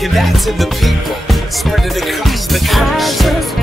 Give that to the people. Spread it across the country.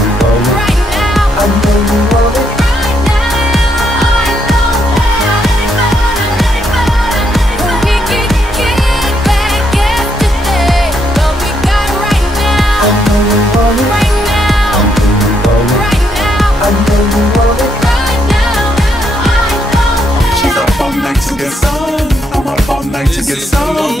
to get some. I'm up all night to get some.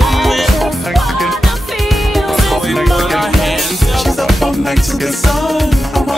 She's up all night to get some.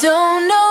don't know